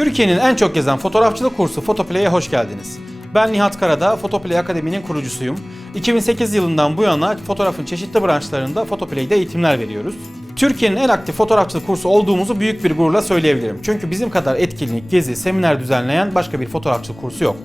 Türkiye'nin en çok gezen fotoğrafçılık kursu Photoplay'e hoş geldiniz. Ben Nihat Karadağ, Photoplay Akademi'nin kurucusuyum. 2008 yılından bu yana fotoğrafın çeşitli branşlarında Photoplay'de eğitimler veriyoruz. Türkiye'nin en aktif fotoğrafçılık kursu olduğumuzu büyük bir gururla söyleyebilirim. Çünkü bizim kadar etkinlik, gezi, seminer düzenleyen başka bir fotoğrafçılık kursu yok.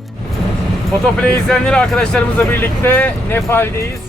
Photoplay izleyenleri arkadaşlarımızla birlikte Nepal'deyiz.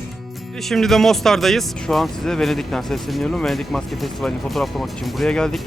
Şimdi de Mostar'dayız. Şu an size Venedik'ten sesleniyorum. Venedik Maske Festivali'ni fotoğraflamak için buraya geldik.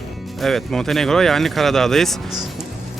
Evet, Montenegro yani Karadağ'dayız.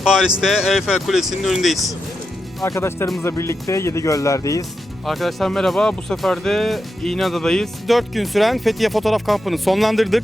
Paris'te Eiffel Kulesi'nin önündeyiz. Arkadaşlarımızla birlikte Yedigöller'deyiz. Arkadaşlar merhaba. Bu sefer de İğneada'dayız. 4 gün süren Fethiye Fotoğraf Kampı'nı sonlandırdık.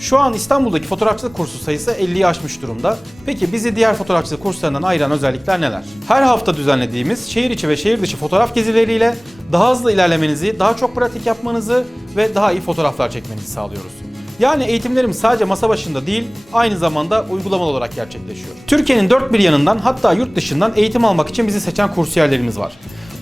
Şu an İstanbul'daki fotoğrafçılık kursu sayısı 50'yi aşmış durumda. Peki bizi diğer fotoğrafçılık kurslarından ayıran özellikler neler? Her hafta düzenlediğimiz şehir içi ve şehir dışı fotoğraf gezileriyle daha hızlı ilerlemenizi, daha çok pratik yapmanızı ve daha iyi fotoğraflar çekmenizi sağlıyoruz. Yani eğitimlerimiz sadece masa başında değil, aynı zamanda uygulamalı olarak gerçekleşiyor. Türkiye'nin dört bir yanından hatta yurt dışından eğitim almak için bizi seçen kursiyerlerimiz var.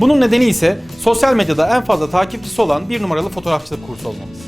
Bunun nedeni ise sosyal medyada en fazla takipçisi olan bir numaralı fotoğrafçılık kursu olmamız.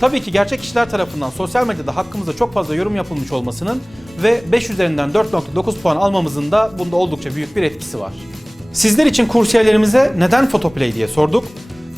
Tabii ki gerçek kişiler tarafından sosyal medyada hakkımızda çok fazla yorum yapılmış olmasının ve 5 üzerinden 4.9 puan almamızın da bunda oldukça büyük bir etkisi var. Sizler için kursiyerlerimize neden Photoplay diye sorduk.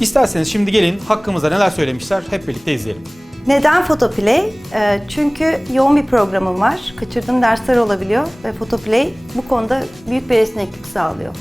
İsterseniz şimdi gelin hakkımızda neler söylemişler hep birlikte izleyelim. Neden Photoplay? Ee, çünkü yoğun bir programım var. Kaçırdığım dersler olabiliyor ve Photoplay bu konuda büyük bir esneklik sağlıyor.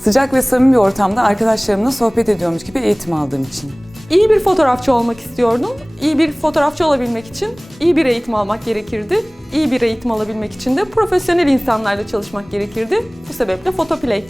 Sıcak ve samimi bir ortamda arkadaşlarımla sohbet ediyormuş gibi eğitim aldığım için. İyi bir fotoğrafçı olmak istiyordum. İyi bir fotoğrafçı olabilmek için iyi bir eğitim almak gerekirdi. İyi bir eğitim alabilmek için de profesyonel insanlarla çalışmak gerekirdi. Bu sebeple Photoplay.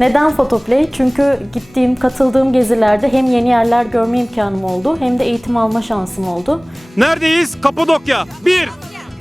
Neden Photoplay? Çünkü gittiğim, katıldığım gezilerde hem yeni yerler görme imkanım oldu hem de eğitim alma şansım oldu. Neredeyiz? Kapadokya. 1,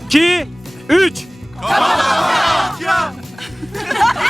2, 3.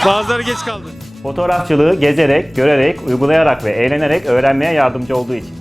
Bazıları geç kaldı. Fotoğrafçılığı gezerek, görerek, uygulayarak ve eğlenerek öğrenmeye yardımcı olduğu için.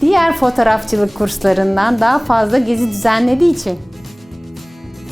Diğer fotoğrafçılık kurslarından daha fazla gezi düzenlediği için.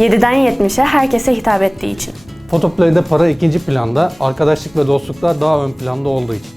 7'den 70'e herkese hitap ettiği için. Photoplay'de para ikinci planda, arkadaşlık ve dostluklar daha ön planda olduğu için.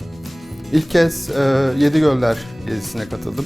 İlk kez e, Yedigöller gezisine katıldım.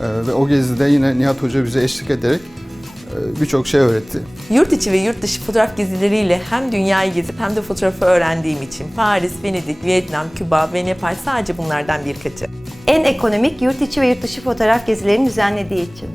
E, ve o gezide yine Nihat Hoca bize eşlik ederek e, birçok şey öğretti. Yurt içi ve yurt dışı fotoğraf gezileriyle hem dünyayı gezip hem de fotoğrafı öğrendiğim için Paris, Venedik, Vietnam, Küba ve Nepal sadece bunlardan birkaçı. En ekonomik yurt içi ve yurt dışı fotoğraf gezilerini düzenlediği için.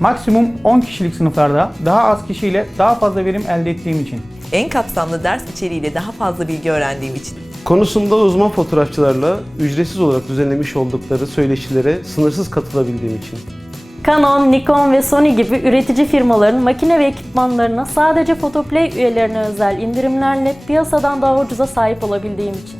Maksimum 10 kişilik sınıflarda daha az kişiyle daha fazla verim elde ettiğim için. En kapsamlı ders içeriğiyle daha fazla bilgi öğrendiğim için. Konusunda uzman fotoğrafçılarla ücretsiz olarak düzenlemiş oldukları söyleşilere sınırsız katılabildiğim için. Canon, Nikon ve Sony gibi üretici firmaların makine ve ekipmanlarına sadece Photoplay üyelerine özel indirimlerle piyasadan daha ucuza sahip olabildiğim için.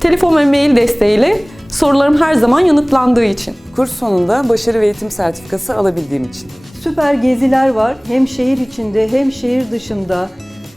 Telefon ve mail desteğiyle sorularım her zaman yanıtlandığı için. Kurs sonunda başarı ve eğitim sertifikası alabildiğim için. Süper geziler var. Hem şehir içinde hem şehir dışında,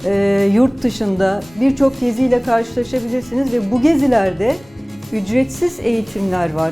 e, yurt dışında birçok geziyle karşılaşabilirsiniz ve bu gezilerde ücretsiz eğitimler var.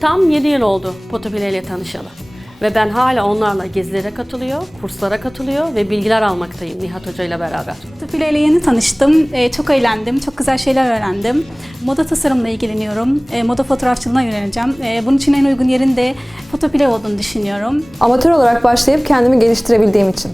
Tam 7 yıl oldu Photoplay ile tanışalı. Ve ben hala onlarla gezilere katılıyor, kurslara katılıyor ve bilgiler almaktayım Nihat Hoca ile beraber. Photoplay ile yeni tanıştım. Ee, çok eğlendim. Çok güzel şeyler öğrendim. Moda tasarımla ilgileniyorum. Ee, moda fotoğrafçılığına yöneleceğim. Ee, bunun için en uygun yerin de Photoplay olduğunu düşünüyorum. Amatör olarak başlayıp kendimi geliştirebildiğim için.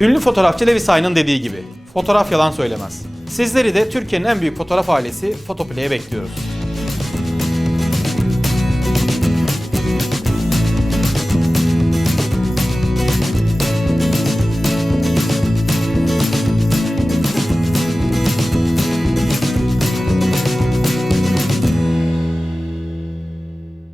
Ünlü fotoğrafçı Levi Sayn'ın dediği gibi, fotoğraf yalan söylemez. Sizleri de Türkiye'nin en büyük fotoğraf ailesi Photoplay'e bekliyoruz.